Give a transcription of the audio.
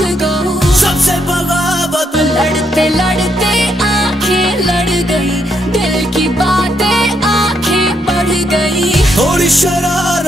मुझको सबसे बगावत लड़ते लड़ते आँखें लड़ गई। दिल की बातें आँखें पड़ गई। थोड़ी शराब